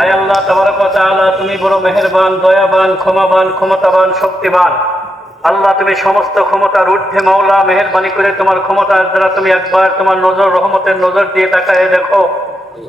আয় আল্লাহ তাআলা, তুমি বড় মেহেরবান, দয়াবান, ক্ষমাবান, ক্ষমতাবান, শক্তিবান। আল্লাহ, তুমি সমস্ত ক্ষমতার ঊর্ধ্বে মাওলা, মেহেরবানি করে তোমার ক্ষমতার দ্বারা তুমি একবার তোমার নজর, রহমতের নজর দিয়ে তাকায় দেখো।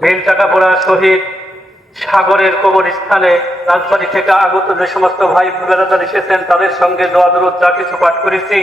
বিল টাকা পড়া শহীদ সাগরের কবর স্থানে রাজবাড়ি থেকে আগত যে সমস্ত ভাই বেড়াদার এসেছেন, তাদের সঙ্গে দোয়া দরুদ, যা কিছু পাঠ করেছি।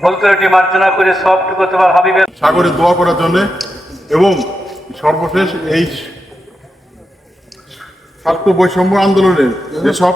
ভুল করে মার্জনা করে সবটুকু তোমার হাবিবের সাগরে দোয়া করার জন্য এবং সর্বশেষ এই ছাত্র বৈষম্য আন্দোলনের যেসব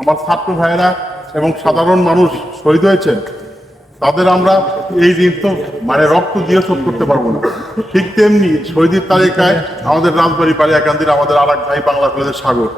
আমার ছাত্র ভাইয়েরা এবং সাধারণ মানুষ শহীদ হয়েছেন, তাদের আমরা এই ঋণ তো মানে রক্ত দিয়ে শোধ করতে পারব না। ঠিক তেমনি শহীদের তালিকায় আমাদের রাজবাড়ি পালিয়াকান্দির আমাদের আর এক ভাই কলেজের সাগর।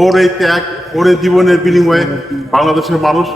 ওর এই ত্যাগ, ওর এই জীবনের বিনিময়ে বাংলাদেশের মানুষ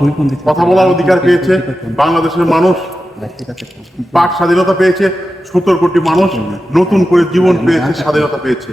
কথা বলার অধিকার পেয়েছে, বাংলাদেশের মানুষ বাক স্বাধীনতা পেয়েছে, সত্তর কোটি মানুষ নতুন করে জীবন পেয়েছে, স্বাধীনতা পেয়েছে।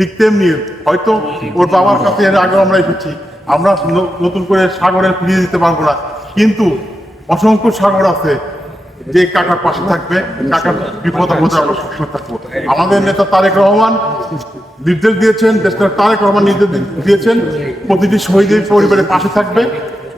ঠিক তেমনি হয়তো ওর বাবার কাছে এর আগে আমরা এসেছি। আমরা নতুন করে সাগরের ফিরিয়ে দিতে পারব না। কিন্তু অসংখ্য সাগর আছে যে কাকার পাশে থাকবে। কাকার বিপদ আপদে আমরা সবসময় থাকব। আমাদের নেতা তারেক রহমান নির্দেশ দিয়েছেন দেশের তারেক রহমান নির্দেশ দিয়েছেন প্রতিটি শহীদের পরিবারের পাশে থাকবে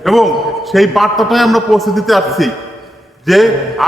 এবং সেই বার্তাটাই আমরা পৌঁছে দিতে আসছি যে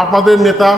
আমাদের নেতা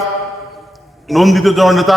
নন্দিত জননেতা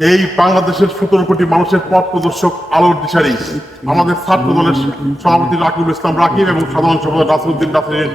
এই বাংলাদেশের সতেরো কোটি মানুষের পথ প্রদর্শক আলোর দিশারি। আমাদের ছাত্র দলের সভাপতি রাকিবুল ইসলাম রাকিব এবং সাধারণ নাসিরুদ্দিন নাসিরের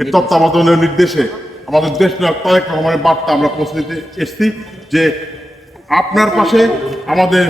এর তত্ত্বাবধানের নির্দেশে আমাদের দেশ তারেক রহমানের বার্তা আমরা পৌঁছে দিতে এসেছি যে আপনার পাশে আমাদের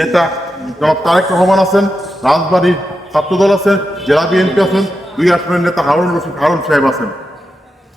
নেতা জনাব তারেক রহমান আছেন, রাজবাড়ির ছাত্রদল আছেন, জেলা বিএনপি আছেন, দুই আসনের নেতা হারুন রশিদ, হারুন সাহেব আছেন।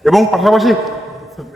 এবং পাশাপাশি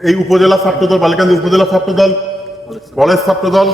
এই উপজেলা ছাত্রদল বালিকান্দি উপজেলা ছাত্রদল কলেজ ছাত্রদল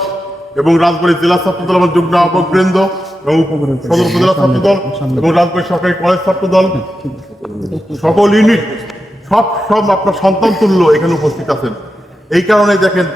এবং রাজবাড়ী জেলা ছাত্রদল আমার যুগ্ম আহ্বায়ক বৃন্দ এবং সদর উপজেলা ছাত্রদল এবং রাজবাড়ী সরকারি কলেজ ছাত্রদল। সকল ইউনিট সব সব আপনার সন্তান তুল্য এখানে উপস্থিত আছেন। এই কারণে দেখেন,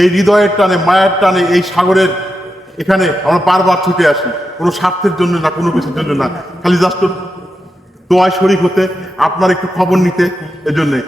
এই হৃদয়ের টানে, মায়ের টানে এই সাগরের এখানে আমরা বারবার ছুটে আসি। কোনো স্বার্থের জন্য না, কোনো কিছুর জন্য না। খালি জাস্ট দোয়ায় শরিক হতে, আপনার একটু খবর নিতে, এজন্যে।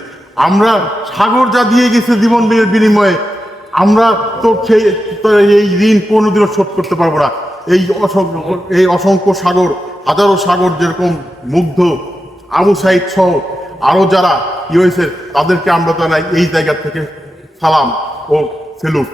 আমরা সাগর যা দিয়ে গেছে জীবনের বিনিময়ে আমরা তো সেই এই ঋণ কোনোদিনও শোধ করতে পারব না। এই অসংখ্য এই অসংখ্য সাগর, হাজারো সাগর যেরকম মুগ্ধ, আবু সাইদ সহ আরও যারা হয়েছে তাদেরকে আমরা জানাই এই জায়গা থেকে সালাম ও সেলুট।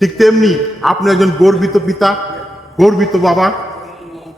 ঠিক তেমনি আপনি একজন গর্বিত পিতা, গর্বিত বাবা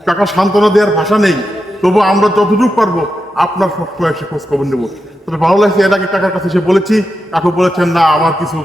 টাকা সান্ত্বনা দেওয়ার ভাষা নেই, তবু আমরা যতটুকু পারব আপনার সবসময় এসে খোঁজ খবর নেব। তবে ভালো লাগছে এর আগে কাকার কাছে এসে বলেছি, কাকু বলেছেন, না, আমার কিছু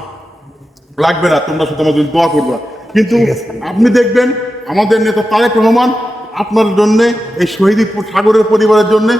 লাগবে না তোমরা শুধু আমাদের দোয়া করবা। কিন্তু আপনি দেখবেন আমাদের নেতা তারেক রহমান আপনার জন্য এই শহীদ সাগরের পরিবারের জন্য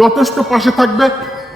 যথেষ্ট পাশে থাকবে।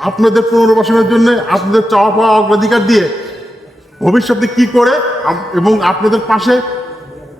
আপনাদের পুনর্বাসনের জন্য আপনাদের চাওয়া পাওয়া অগ্রাধিকার দিয়ে ভবিষ্যতে কি করে এবং আপনাদের পাশে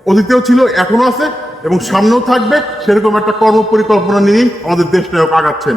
অতীতেও ছিল এখনও আছে। এবং সামনেও থাকবে, সেরকম একটা কর্ম পরিকল্পনা নিয়েই আমাদের দেশ নায়ক আগাচ্ছেন।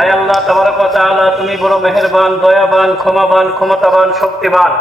আল্লাহ তুমি বড় মেহেরবান, দয়াবান, ক্ষমাবান, ক্ষমতাবান, শক্তিবান।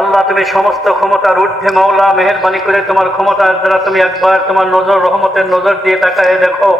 আল্লাহ, তুমি সমস্ত ক্ষমতার ঊর্ধ্বে মাওলা, মেহেরবানি করে তোমার ক্ষমতার দ্বারা তুমি একবার তোমার নজর, রহমতের নজর দিয়ে তাকায় দেখো।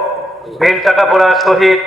বিল টাকা পড়া শহীদ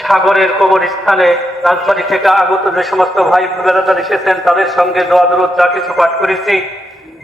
সাগরের কবর স্থানে রাজবাড়ি থেকে আগত যে সমস্ত ভাই বেড়াদার এসেছেন, তাদের সঙ্গে দোয়া দরুদ যা কিছু পাঠ করেছি।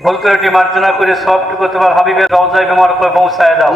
ভুল করে মার্জনা করে সবটুকু তোমার হাবিবের রওজায় বেমার করে পৌঁছায় দাও।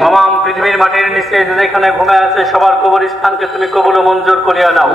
তাম পৃথিবীর মাটির নিচে যেখানে ঘুমে আছে, সবার কবর স্থানকে তুমি কবুল মঞ্জুর করিয়া নাও।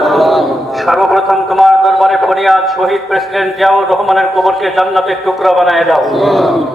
সর্বপ্রথম তোমার দরবারে ফরিয়াদ, শহীদ প্রেসিডেন্ট জিয়াউর রহমানের কবরকে জান্নাতের টুকরা বানায় দাও।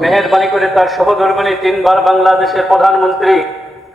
মেহেরবানি করে তার সহধর্মিনী তিনবার বাংলাদেশের প্রধানমন্ত্রী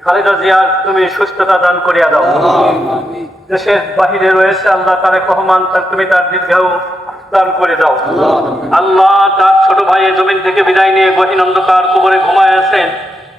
খালেদা জিয়ার তুমি সুস্থতা দান করিয়া দাও। দেশের বাহিরে রয়েছে আল্লাহ তারেক রহমান, তার তুমি তার দীর্ঘায়ু দান করে দাও। আল্লাহ তার ছোট ভাইয়ের জমিন থেকে বিদায় নিয়ে গহীন অন্ধকার কবরে ঘুমায় আছেন।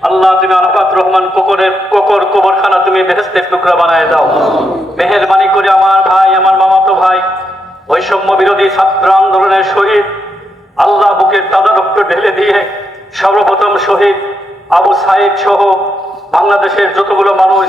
আল্লাহ, তুমি আরাফাত রহমান কোকরের কোকর কবরখানা তুমি বেহেস্তের টুকরা বানায় দাও। মেহেরবানি করে আমার ভাই, আমার মামাতো ভাই, বৈষম্য বিরোধী ছাত্র আন্দোলনের শহীদ, আল্লাহ বুকের তাজা রক্ত ঢেলে দিয়ে সর্বপ্রথম শহীদ আবু সাইদ সহ বাংলাদেশের যতগুলো মানুষ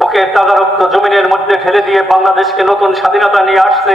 বুকের তাজা রক্ত জমিনের মধ্যে ঢেলে দিয়ে বাংলাদেশকে নতুন স্বাধীনতা নিয়ে আসছে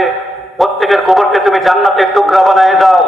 প্রত্যেকের কবরকে তুমি জান্নাতের টুকরা বানায় দাও।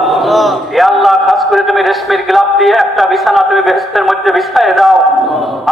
এ আল্লাহ খাস করে তুমি রেশমির গ্লাভ দিয়ে একটা বিছানা তুমি বেহেস্তের মধ্যে বিছায় দাও।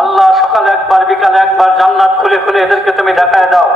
আল্লাহ সকালে একবার বিকালে একবার জান্নাত খুলে খুলে এদেরকে তুমি দেখায় দাও।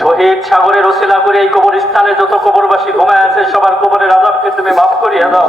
শহীদ সাগরের ওসিলা করে এই কবর স্থানে যত কবরবাসী ঘুমায় আছে সবার কবরের আজাবকে তুমি মাফ করিয়ে দাও।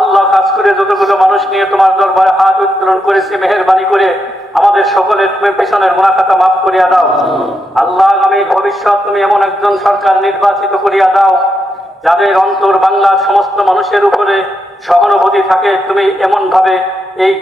আল্লাহ করে যতগুলো মানুষ নিয়ে তোমার দরবারে হাত উত্তোলন করেছে, মেহেরবানি করে আমাদের সকলের তুমি পিছনের মোনাখাতা মাফ করিয়া দাও। আল্লাহ আগামী ভবিষ্যৎ তুমি এমন একজন সরকার নির্বাচিত করিয়া দাও, যাদের অন্তর বাংলার সমস্ত মানুষের উপরে সহানুভূতি থাকে। তুমি এমন ভাবে এই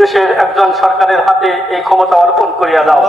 দেশের একজন সরকারের হাতে এই ক্ষমতা অর্পণ করিয়া দাও।